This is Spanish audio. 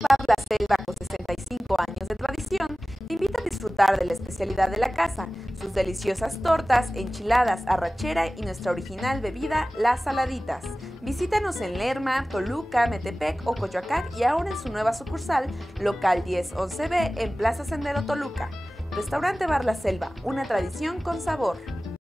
Bar La Selva, con 65 años de tradición, te invita a disfrutar de la especialidad de la casa, sus deliciosas tortas, enchiladas, arrachera y nuestra original bebida, las saladitas. Visítanos en Lerma, Toluca, Metepec o Coyoacán y ahora en su nueva sucursal, local 1011B, en Plaza Sendero Toluca. Restaurante Bar La Selva, una tradición con sabor.